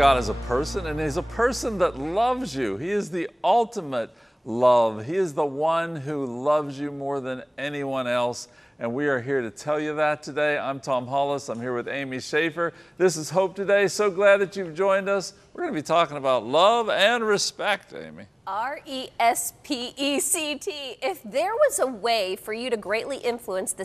God is a person and He's a person that loves you. He is the ultimate love. He is the one who loves you more than anyone else. And we are here to tell you that today. I'm Tom Hollis. I'm here with Amy Schaefer. This is Hope Today. So glad that you've joined us. We're going to be talking about love and respect, Amy. R E S P E C T. If there was a way for you to greatly influence the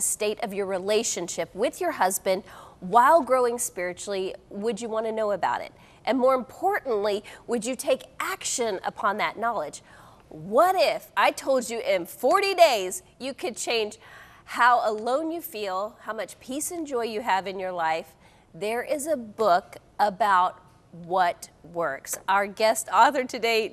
state of your relationship with your husband while growing spiritually, would you want to know about it? And more importantly, would you take action upon that knowledge? What if I told you in 40 days you could change how alone you feel, how much peace and joy you have in your life? There is a book about what works. Our guest author today,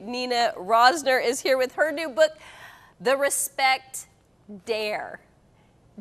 Nina Roesner, is here with her new book, The Respect Dare.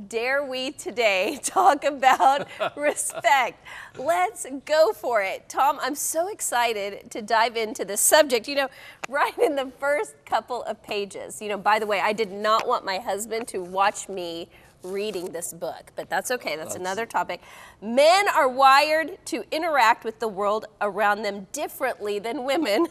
Dare we today talk about respect? Let's go for it. Tom, I'm so excited to dive into this subject. You know, right in the first couple of pages, you know, by the way, I did not want my husband to watch me reading this book, but that's okay. That's, that's, another topic. Men are wired to interact with the world around them differently than women.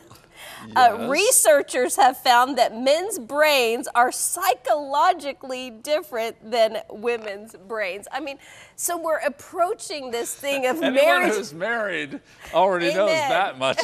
Uh, yes. Uh, researchers have found that men's brains are psychologically different than women's brains. I mean, so we're approaching this thing of Anyone marriage. Anyone who's married already Amen. knows that much.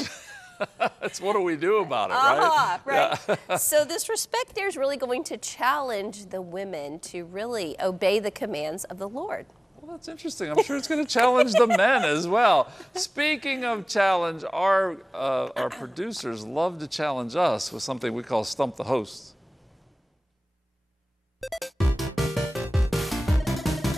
That's what do we do about it, uh-huh, right? right. Yeah. so this respect dare is really going to challenge the women to really obey the commands of the Lord. Well, that's interesting. I'm sure it's going to challenge the men as well. Speaking of challenge, our uh, our producers love to challenge us with something we call Stump the Host.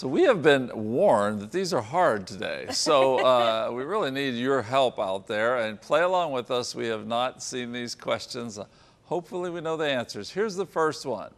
So we have been warned that these are hard today. So uh, we really need your help out there and play along with us. We have not seen these questions. Hopefully we know the answers. Here's the first one.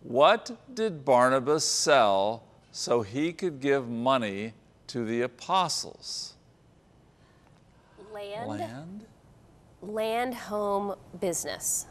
What did Barnabas sell so he could give money to the apostles? Land. Land? Land, home, business.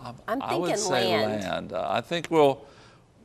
Um, I'm thinking I would say land. land. Uh, I think we'll,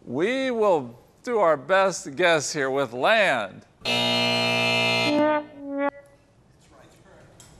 we will do our best guess here with land.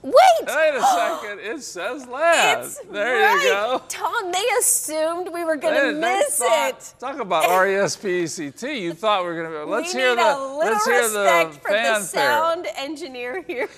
Wait! Wait a second. It says land. It's there right. you go. Tom, they assumed we were going to miss thought, it. Talk about R-E-S-P-E-C-T. You thought we were going to. Let's we hear the. Let's hear the fanfare. the sound engineer here.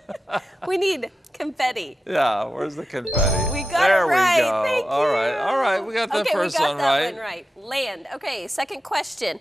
we need confetti. Yeah, where's the confetti? We got there it right. we go. Thank all right, all right. We got the okay, first we got one that right. One right. Land. Okay, second question.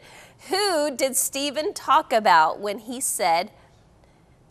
Who did Stephen talk about when he said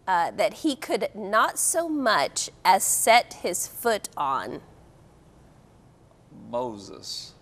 uh, that he could not so much as set his foot on? Moses.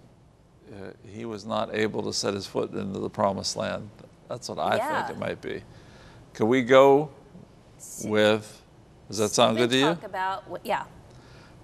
Uh, he was not able to set his foot into the promised land. That's what I yeah. think it might be. Could we go with does that sound good to you? Talk about yeah.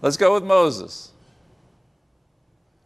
Let's go with Moses.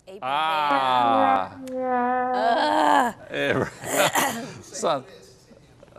Abraham. Ah. Uh. Abraham. Son.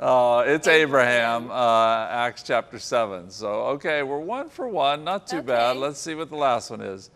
Oh, it's Abraham, uh, Acts chapter 7. So, okay, we're one for one, not too okay. bad. Let's see what the last one is.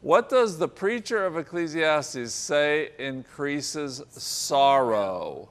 What does the preacher of Ecclesiastes say increases sorrow?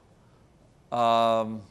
Um,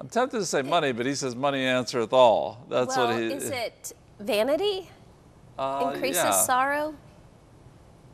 I'm tempted to say money, but he says money answereth all. That's well, what he. Is it vanity? Uh, Increases yeah. sorrow?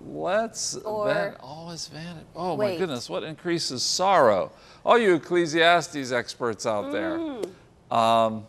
Let's or oh, it's vanity. Oh wait. my goodness, what increases sorrow? All you Ecclesiastes experts out there. Mm. Um,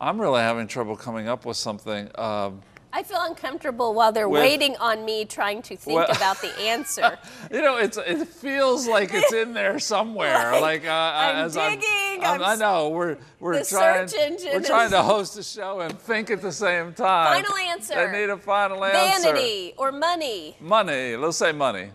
I'm really having trouble coming up with something. Um, I feel uncomfortable while they're with, waiting on me trying to think well, about the answer. you know, it's it feels like it's in there somewhere. like, like uh, I'm as digging. I'm, I'm, i know we're we're trying we're is... trying to host a show and think at the same time. Final answer. I need a final answer. Vanity or money. Money. Let's say money.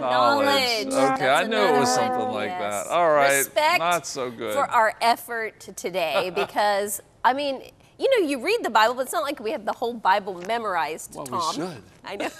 Knowledge. Okay, That's I knew it was something like yes. that. All right, Respect not so good for our effort today because I mean you know, you read the Bible, but it's not like we have the whole Bible memorized, well, Tom. we should. I know.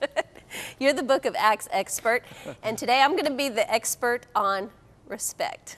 You're the book of Acts expert, and today I'm going to be the expert on respect.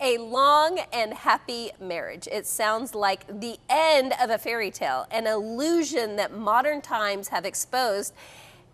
A long and happy marriage. It sounds like the end of a fairy tale, an illusion that modern times have exposed.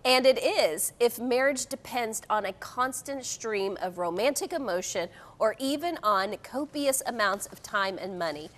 And it is if marriage depends on a constant stream of romantic emotion or even on copious amounts of time and money.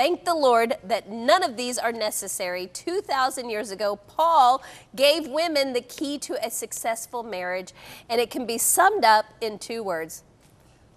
Thank the Lord that none of these are necessary. 2,000 years ago, Paul gave women the key to a successful marriage, and it can be summed up in two words.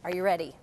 Are you ready?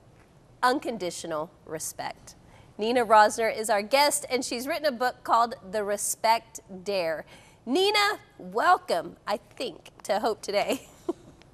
Unconditional respect. Nina Roesner is our guest, and she's written a book called The Respect Dare. Nina, welcome, I think, to Hope Today.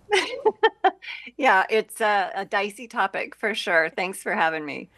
yeah, it's a, a dicey topic for sure. Thanks for having me.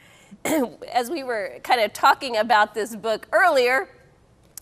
as we were kind of talking about this book earlier,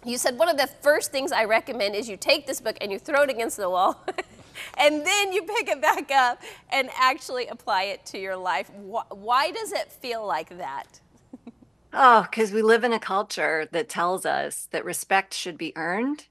you said one of the first things I recommend is you take this book and you throw it against the wall. and then you pick it back up and actually apply it to your life. Why does it feel like that? oh, because we live in a culture that tells us that respect should be earned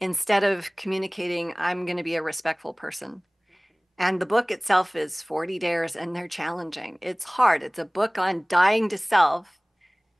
instead of communicating, I'm going to be a respectful person. And the book itself is 40 dares and they're challenging. It's hard. It's a book on dying to self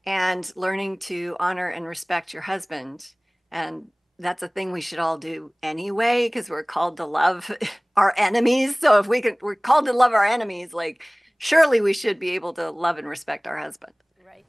and learning to honor and respect your husband. And that's a thing we should all do anyway because we're called to love our enemies. So if we can we're called to love our enemies, like surely we should be able to love and respect our husband. Right.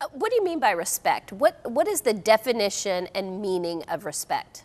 Uh, what do you mean by respect? What what is the definition and meaning of respect?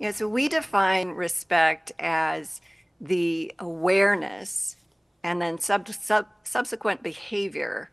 Yeah, so we define respect as the awareness and then sub, sub, subsequent behavior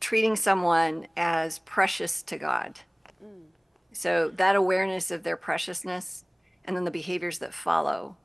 treating someone as precious to God. Mm. So that awareness of their preciousness and then the behaviors that follow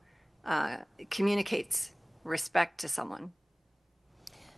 uh, communicates respect to someone.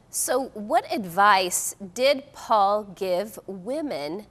So, what advice did Paul give women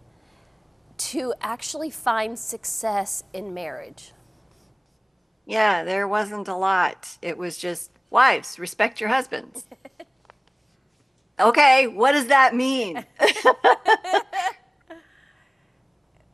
to actually find success in marriage? Yeah, there wasn't a lot. It was just wives, respect your husbands. okay, what does that mean?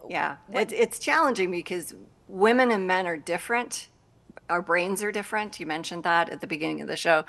yeah, it, it's challenging because women and men are different. Our brains are different. You mentioned that at the beginning of the show.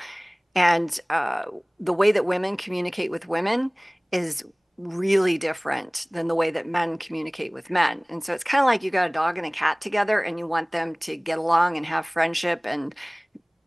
And uh, the way that women communicate with women is really different than the way that men communicate with men. And so it's kind of like you got a dog and a cat together and you want them to get along and have friendship and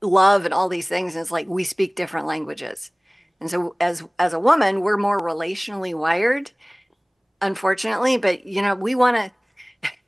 love and all these things and it's like we speak different languages. And so as as a woman, we're more relationally wired unfortunately, but you know, we want to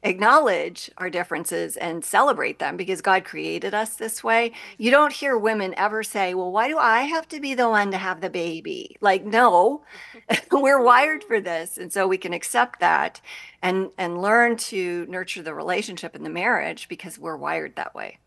acknowledge our differences and celebrate them because God created us this way. You don't hear women ever say, Well, why do I have to be the one to have the baby? Like, no, we're wired for this. And so we can accept that and, and learn to nurture the relationship and the marriage because we're wired that way.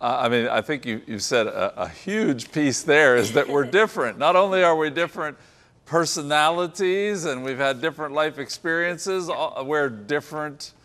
Uh, I mean, I think you, you said a, a huge piece there is that we're different. Not only are we different, personalities and we've had different life experiences. We're different.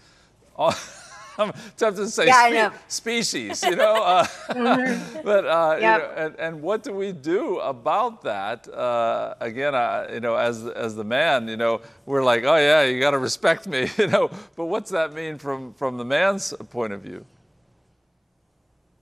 I'm tempted to say yeah, spe- species, you know. Uh, mm-hmm. but uh, yep. you know, and, and, what do we do about that? Uh, again, you know, as as the man, you know, we're like, oh yeah, you got to respect me, you know. But what's that mean from from the man's point of view?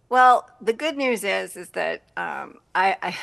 Well, the good news is is that um, I, I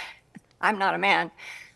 I'm not a man,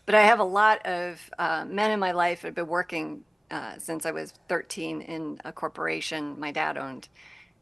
but I have a lot of uh, men in my life that have been working uh, since I was 13 in a corporation my dad owned.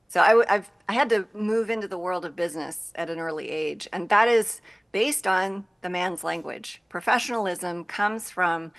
So I, have I had to move into the world of business at an early age, and that is based on the man's language. Professionalism comes from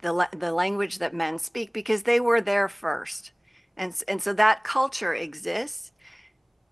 the the language that men speak because they were there first, and and so that culture exists.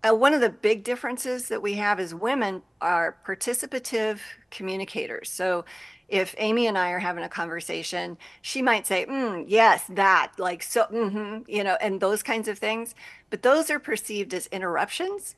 Uh, one of the big differences that we have is women are participative communicators. So if Amy and I are having a conversation, she might say, mm, yes, that, like, so, mm-hmm, you know, and those kinds of things. But those are perceived as interruptions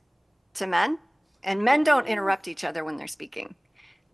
to men. And men don't interrupt each other when they're speaking.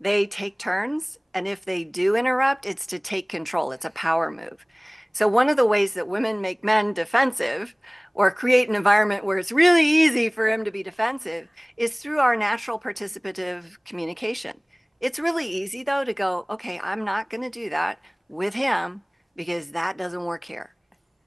They take turns. And if they do interrupt, it's to take control, it's a power move. So, one of the ways that women make men defensive or create an environment where it's really easy for him to be defensive is through our natural participative communication. It's really easy though to go, okay, I'm not going to do that with him because that doesn't work here.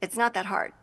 It's not that hard.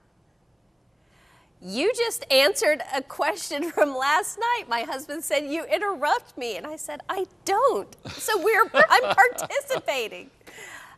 You just answered a question from last night. My husband said you interrupt me, and I said I don't. So we're I'm participating.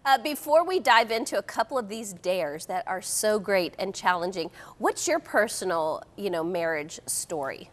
Uh, before we dive into a couple of these dares that are so great and challenging, what's your personal, you know, marriage story?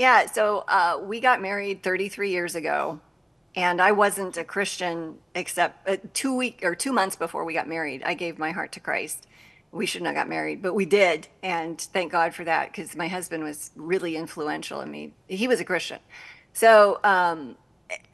Yeah, so uh, we got married 33 years ago, and I wasn't a Christian except uh, two week or two months before we got married. I gave my heart to Christ. We shouldn't have got married, but we did, and thank God for that because my husband was really influential in me. He was a Christian, so um,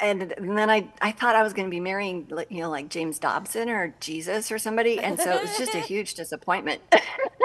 and, and then I I thought I was going to be marrying you know like James Dobson or Jesus or somebody, and so it was just a huge disappointment.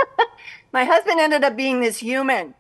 my husband ended up being this human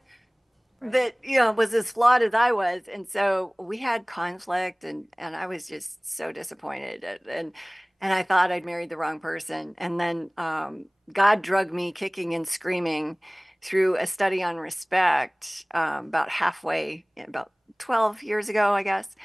that you know was as flawed as I was, and so we had conflict, and and I was just so disappointed, and and, I thought I'd married the wrong person, and then um, God drugged me kicking and screaming through a study on respect um, about halfway, about twelve years ago, I guess,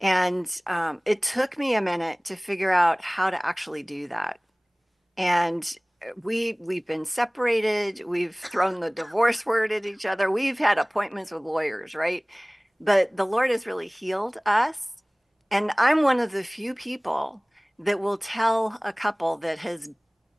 and um, it took me a minute to figure out how to actually do that, and we we've been separated we've thrown the divorce word at each other we've had appointments with lawyers right? But the lord has really healed us and i'm one of the few people that will tell a couple that has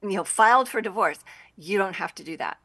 you know filed for divorce you don't have to do that.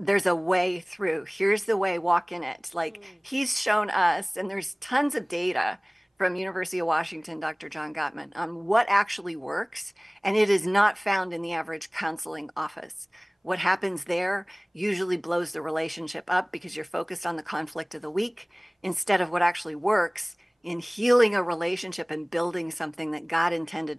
There's a way through. Here's the way walk in it. Like mm. he's shown us and there's tons of data from University of Washington, Dr. John Gottman, on what actually works, and it is not found in the average counseling office. What happens there usually blows the relationship up because you're focused on the conflict of the week instead of what actually works in healing a relationship and building something that God intended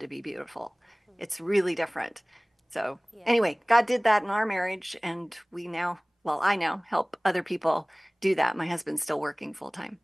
to be beautiful. Hmm. It's really different. So, yeah. anyway, God did that in our marriage, and we now, well, I now help other people do that. My husband's still working full time.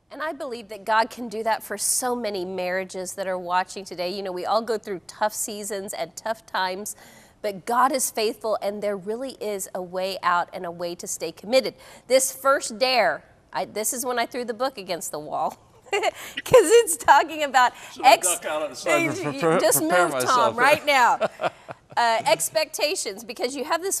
And I believe that God can do that for so many marriages that are watching today. You know, we all go through tough seasons and tough times, but God is faithful and there really is a way out and a way to stay committed. This first dare, I, this is when I threw the book against the wall. Because it's talking about ex- prepare, just move, myself. Tom, right now. Uh, expectations, because you have this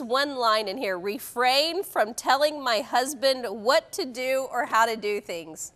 one line in here refrain from telling my husband what to do or how to do things.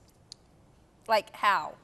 Like how?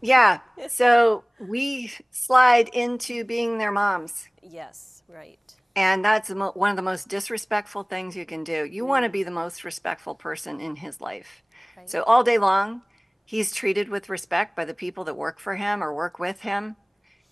Yeah. So we slide into being their moms. Yes, right. And that's one of the most disrespectful things you can do. You mm. want to be the most respectful person in his life. Right. So all day long, he's treated with respect by the people that work for him or work with him.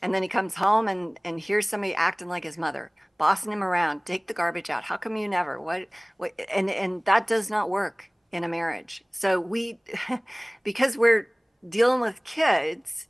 And then he comes home and, and hears somebody acting like his mother, bossing him around, take the garbage out. How come you never? What, what and, and that does not work in a marriage. So we, because we're dealing with kids,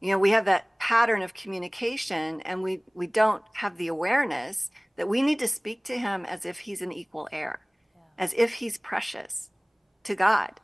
you know, we have that pattern of communication and we, we don't have the awareness that we need to speak to him as if he's an equal heir, yeah. as if he's precious to God,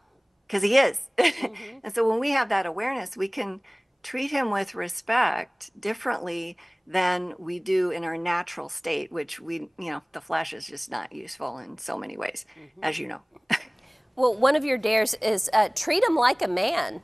because he is. Mm-hmm. and so when we have that awareness, we can treat him with respect differently than we do in our natural state, which we, you know, the flesh is just not useful in so many ways, mm-hmm. as you know. Well, one of your dares is uh, treat him like a man.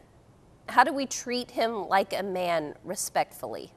How do we treat him like a man respectfully?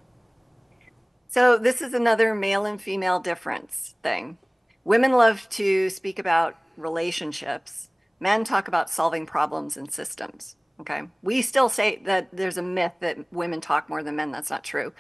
So, this is another male and female difference thing. Women love to speak about relationships, men talk about solving problems and systems. Okay. We still say that there's a myth that women talk more than men. That's not true.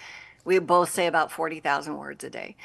We both say about 40,000 words a day.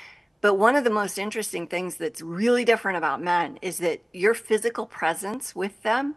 But one of the most interesting things that's really different about men is that your physical presence with them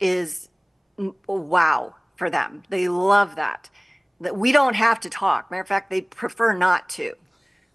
is wow for them. They love that. That we don't have to talk. Matter of fact, they prefer not to.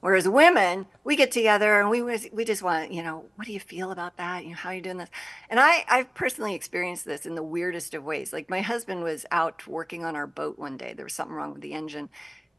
Whereas women, we get together and we we just want, you know, what do you feel about that? You know, how are you doing this? And I I've personally experienced this in the weirdest of ways. Like my husband was out working on our boat one day. There was something wrong with the engine,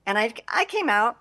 and I I came out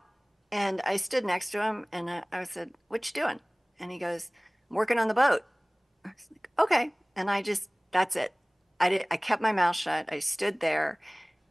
and I stood next to him and I, I said, What you doing? And he goes, I'm working on the boat. I was like, Okay. And I just, that's it. I did, I kept my mouth shut. I stood there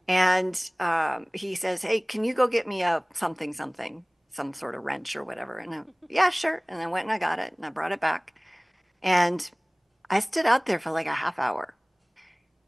and um, he says, Hey, can you go get me a something, something, some sort of wrench or whatever? And I, yeah, sure. And I went and I got it and I brought it back. And I stood out there for like a half hour.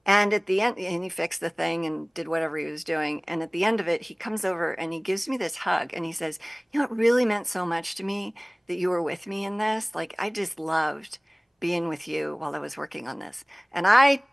And at the end, and he fixed the thing and did whatever he was doing. And at the end of it, he comes over and he gives me this hug and he says, You know, it really meant so much to me that you were with me in this. Like, I just loved being with you while I was working on this. And I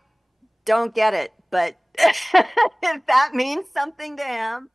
don't get it, but if that means something to him,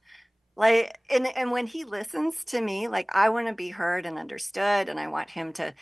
like and and when he listens to me, like I want to be heard and understood and I want him to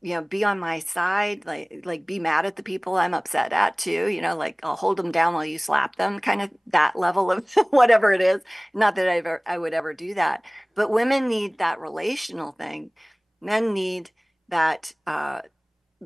you know be on my side like like be mad at the people i'm upset at too you know like i'll hold them down while you slap them kind of that level of whatever it is. Not that i ever i would ever do that. But women need that relational thing. Men need that uh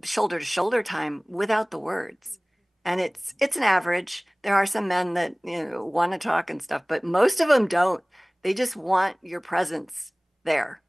shoulder to shoulder time without the words. And it's it's an average. There are some men that you know want to talk and stuff but most of them don't. They just want your presence there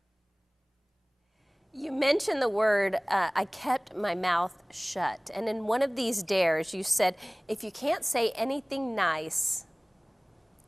you mentioned the word, uh, I kept my mouth shut. And in one of these dares, you said, if you can't say anything nice,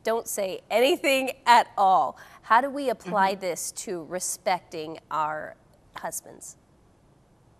don't say anything at all. How do we apply mm-hmm. this to respecting our husbands?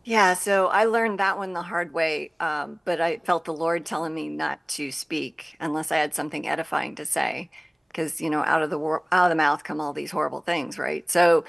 Yeah, so I learned that one the hard way, um, but I felt the Lord telling me not to speak unless I had something edifying to say, because you know, out of the wor- out of the mouth come all these horrible things, right? So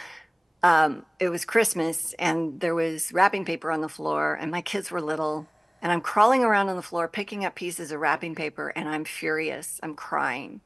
um, it was Christmas and there was wrapping paper on the floor, and my kids were little. And I'm crawling around on the floor picking up pieces of wrapping paper, and I'm furious. I'm crying.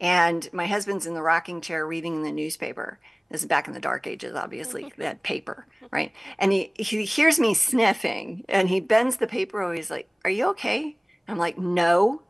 And my husband's in the rocking chair reading the newspaper. This is back in the dark ages, obviously, they had paper, right? And he, he hears me sniffing and he bends the paper over. He's like, Are you okay? I'm like, No.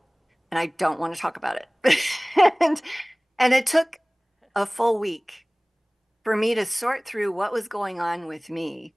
And I don't want to talk about it. and, and it took a full week for me to sort through what was going on with me.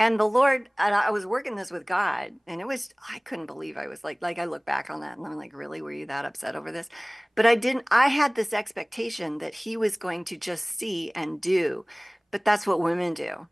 And the Lord, and I was working this with God, and it was, I couldn't believe I was like, like I look back on that and I'm like, really, were you that upset over this? But I didn't, I had this expectation that He was going to just see and do. But that's what women do.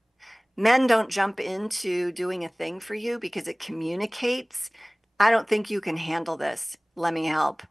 Men don't jump into doing a thing for you because it communicates. I don't think you can handle this. Let me help.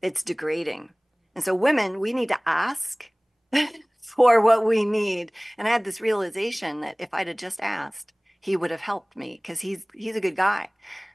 It's degrading. And so, women, we need to ask for what we need. And I had this realization that if I'd have just asked, he would have helped me because he's he's a good guy.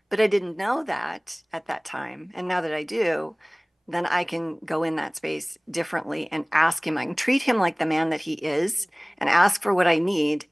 But I didn't know that at that time. And now that I do, then I can go in that space differently and ask him. I can treat him like the man that he is mm-hmm. and ask for what I need.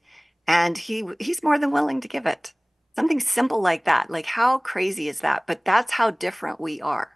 And he he's more than willing to give it. Something simple like that. Like how crazy is that? But that's how different we are.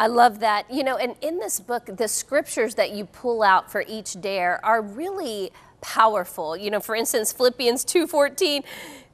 I love that. You know, and in this book, the scriptures that you pull out for each dare are really powerful. You know, for instance, Philippians 2:14,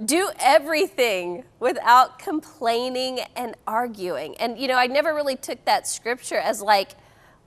do everything without complaining and arguing. And you know, I never really took that scripture as like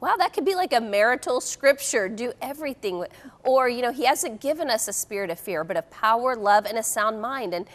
wow, that could be like a marital scripture. Do everything. Or, you know, he hasn't given us a spirit of fear, but of power, love, and a sound mind. And,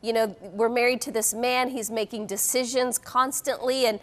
you know, we're married to this man. He's making decisions constantly. And,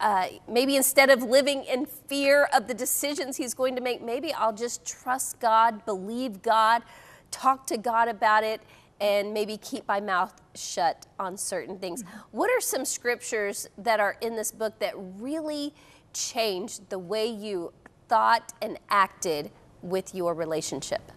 uh, maybe instead of living in fear of the decisions he's going to make, maybe I'll just trust God, believe God, talk to God about it, and maybe keep my mouth shut on certain things. Mm-hmm. What are some scriptures that are in this book that really changed the way you thought and acted with your relationship?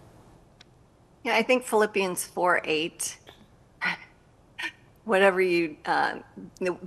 Yeah, I think Philippians 4 8 whatever you uh,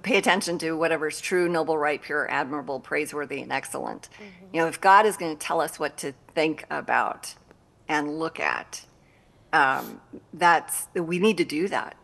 pay attention to whatever's true noble right pure admirable praiseworthy and excellent. Mm-hmm. you know if god is going to tell us what to think about and look at um, that's we need to do that.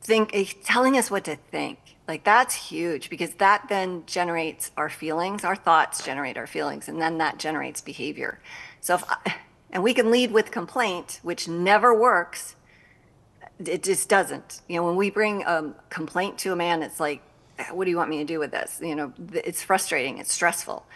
Think eh, telling us what to think like that's huge because that then generates our feelings our thoughts generate our feelings and then that generates behavior. So if I, and we can lead with complaint which never works it just doesn't. You know, when we bring a complaint to a man, it's like, what do you want me to do with this? You know, it's frustrating, it's stressful.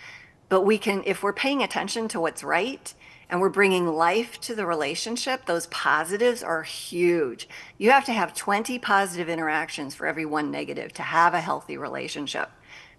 But we can, if we're paying attention to what's right and we're bringing life to the relationship, those positives are huge. You have to have 20 positive interactions for every one negative to have a healthy relationship.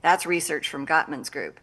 That's research from Gottman's group.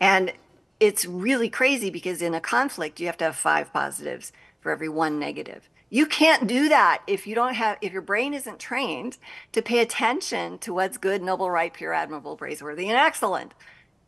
And it's really crazy because in a conflict, you have to have five positives for every one negative. You can't do that if you don't have, if your brain isn't trained to pay attention to what's good, noble, right, pure, admirable, praiseworthy, and excellent.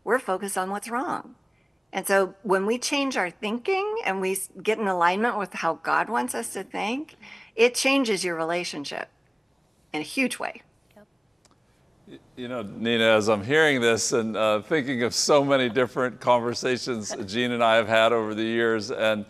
We're focused on what's wrong. And so when we change our thinking and we get in alignment with how God wants us to think, it changes your relationship in a huge way. You know, Nina, as I'm hearing this and uh, thinking of so many different conversations Jean and I have had over the years, and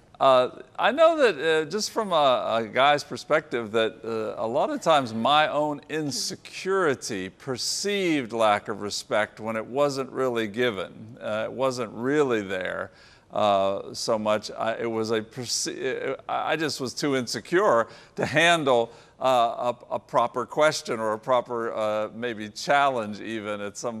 uh, I know that uh, just from a, a, guy's perspective, that uh, a lot of times my own insecurity perceived lack of respect when it wasn't really given, uh, it wasn't really there. Uh, so much. I, it was a, I just was too insecure to handle uh, a, a, proper question or a proper uh, maybe challenge even at some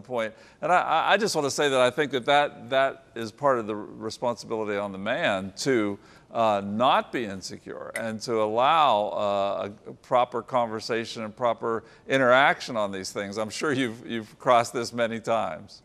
point. And I, I, just want to say that I think that, that that is part of the responsibility on the man to uh, not be insecure and to allow uh, a proper conversation and proper interaction on these things. I'm sure you've, you've crossed this many times.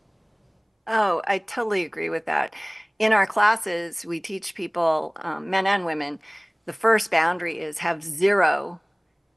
Oh, I totally agree with that. In our classes, we teach people, um, men and women, the first boundary is have zero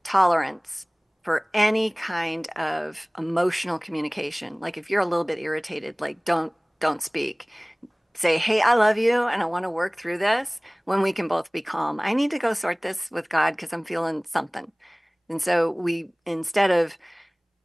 tolerance for any kind of emotional communication. Like if you're a little bit irritated, like don't don't speak. Say, "Hey, I love you and I want to work through this." When we can both be calm. I need to go sort this with God because I'm feeling something. And so we instead of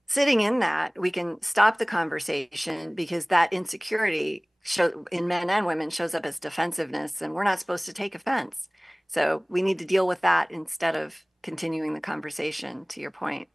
sitting in that, we can stop the conversation because that insecurity show in men and women shows up as defensiveness and we're not supposed to take offense. So we need to deal with that instead of continuing the conversation, to your point.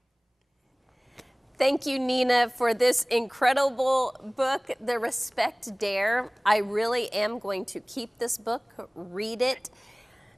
Thank you, Nina, for this incredible book, The Respect Dare. I really am going to keep this book, read it,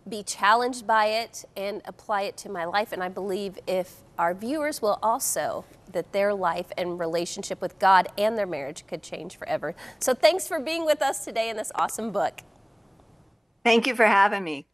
be challenged by it, and apply it to my life. And I believe if our viewers will also, that their life and relationship with God and their marriage could change forever. So thanks for being with us today in this awesome book. Thank you for having me.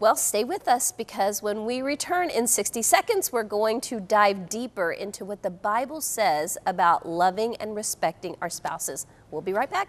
Well, stay with us because when we return in 60 seconds, we're going to dive deeper into what the Bible says about loving and respecting our spouses. We'll be right back.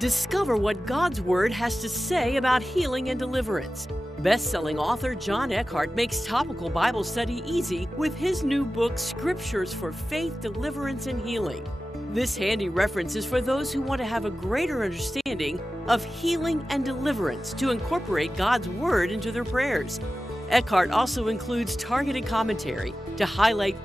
Discover what God's Word has to say about healing and deliverance. Best-selling author John Eckhardt makes topical Bible study easy with his new book Scriptures for Faith, Deliverance, and Healing. This handy reference is for those who want to have a greater understanding of healing and deliverance to incorporate God's Word into their prayers. Eckhardt also includes targeted commentary to highlight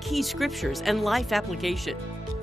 key scriptures and life application.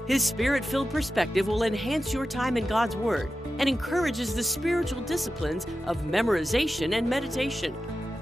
His spirit filled perspective will enhance your time in God's Word and encourages the spiritual disciplines of memorization and meditation.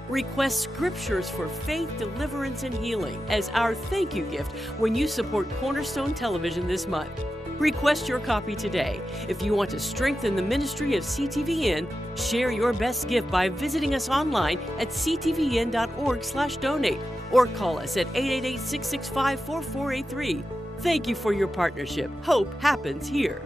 Request scriptures for faith, deliverance, and healing as our thank you gift when you support Cornerstone Television this month. Request your copy today. If you want to strengthen the ministry of CTVN, share your best gift by visiting us online at ctvn.org/donate or call us at 888-665-4483. Thank you for your partnership. Hope happens here.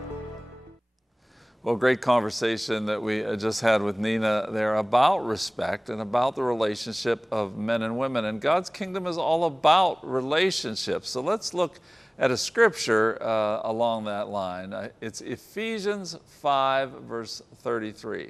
Well, great conversation that we uh, just had with Nina there about respect and about the relationship of men and women. And God's kingdom is all about relationships. So let's look at a scripture uh, along that line. Uh, it's Ephesians 5, verse 33.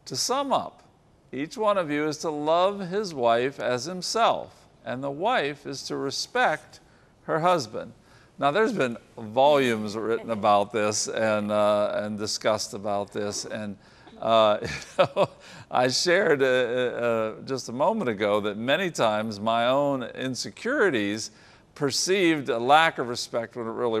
To sum up, each one of you is to love his wife as himself, and the wife is to respect her husband. Now, there's been volumes written about this and, uh, and discussed about this. And uh, I shared uh, uh, just a moment ago that many times my own insecurities perceived a lack of respect when it really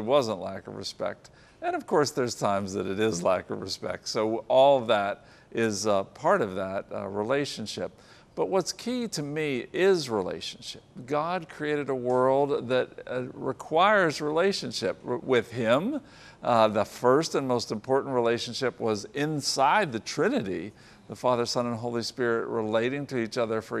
wasn't lack of respect. And of course, there's times that it is lack of respect. So all of that is uh, part of that uh, relationship. But what's key to me is relationship. God created a world that uh, requires relationship with Him. Uh, the first and most important relationship was inside the Trinity, the Father, Son, and Holy Spirit relating to each other for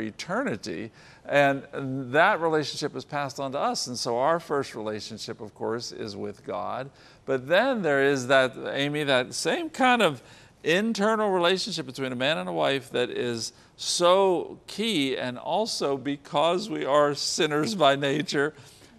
eternity. And that relationship is passed on to us. And so our first relationship, of course, is with God. But then there is that, Amy, that same kind of internal relationship between a man and a wife that is so key, and also because we are sinners by nature,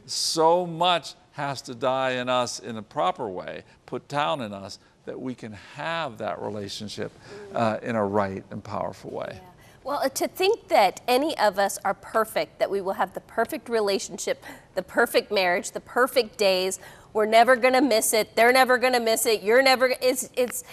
so much has to die in us in a proper way, put down in us, that we can have that relationship uh, in a right and powerful way. Yeah. Well, uh, to think that any of us are perfect, that we will have the perfect relationship, the perfect marriage, the perfect days, we're never going to miss it, they're never going to miss it, you're never, it's, it's,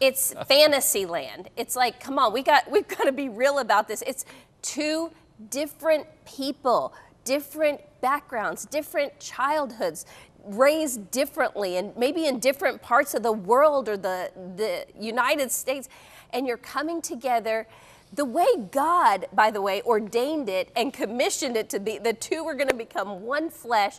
it's fantasy land. It's like, come on, we got we've got to be real about this. It's two different people, different backgrounds, different childhoods, raised differently and maybe in different parts of the world or the the United States and you're coming together the way God, by the way, ordained it and commissioned it to be, the two are going to become one flesh.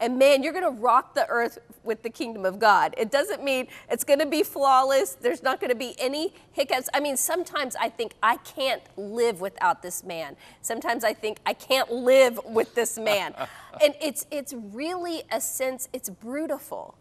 And man, you're going to rock the earth with the kingdom of God. It doesn't mean it's going to be flawless. There's not going to be any hiccups. I mean, sometimes I think I can't live without this man. Sometimes I think I can't live with this man. and it's it's really a sense. It's brutal.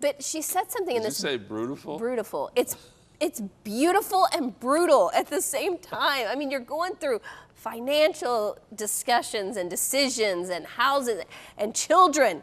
But she said something Did in this. you say brutal? Brutal. It's it's beautiful and brutal at the same time. I mean, you're going through financial discussions and decisions and houses and children.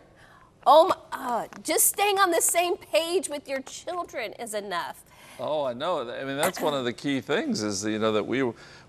Oh my, uh, just staying on the same page with your children is enough. Oh, I know. I mean, that's one of the key things is you know that we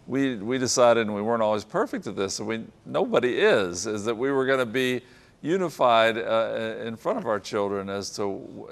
we we decided, and we weren't always perfect at this. and we nobody is. Is that we were going to be unified uh, in front of our children as to,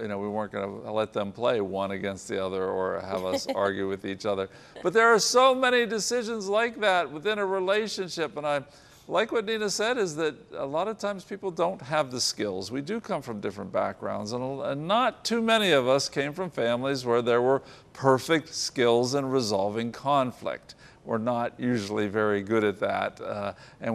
you know, we weren't going to let them play one against the other or have us argue with each other. But there are so many decisions like that within a relationship. And I like what Nina said is that a lot of times people don't have the skills. We do come from different backgrounds, and, and not too many of us came from families where there were perfect skills in resolving conflict. We're not usually very good at that, uh, and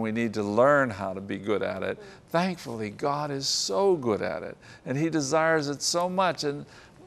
we need to learn how to be good at it. Thankfully, God is so good at it, and He desires it so much. And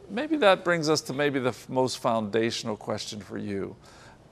maybe that brings us to maybe the most foundational question for you.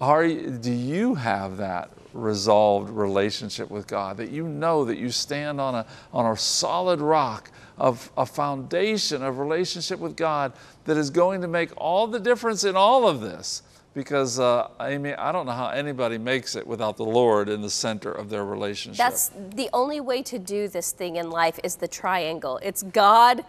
Are do you have that resolved relationship with God that you know that you stand on a, on a solid rock of a foundation of relationship with God that is going to make all the difference in all of this? Because uh, Amy, I don't know how anybody makes it without the Lord in the center of their relationship. That's the only way to do this thing in life is the triangle. It's God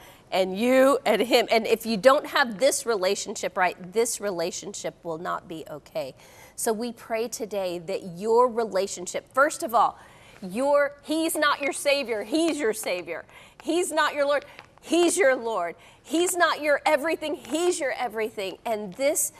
and you and him. And if you don't have this relationship right, this relationship will not be okay. So we pray today that your relationship, first of all, your he's not your savior, he's your savior. He's not your Lord, he's your Lord. He's not your everything, he's your everything. And this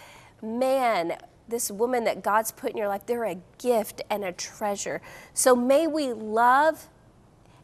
man, this woman that God's put in your life, they're a gift and a treasure. So may we love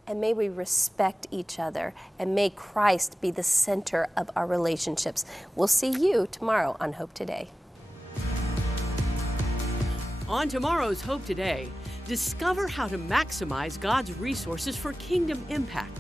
and may we respect each other and may Christ be the center of our relationships. We'll see you tomorrow on Hope Today. On tomorrow's Hope Today, discover how to maximize God's resources for kingdom impact.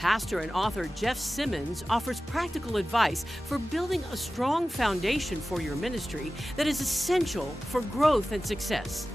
Pastor and author Jeff Simmons offers practical advice for building a strong foundation for your ministry that is essential for growth and success.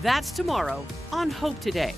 That's tomorrow on Hope Today.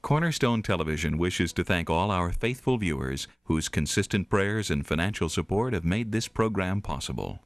Cornerstone Television wishes to thank all our faithful viewers whose consistent prayers and financial support have made this program possible.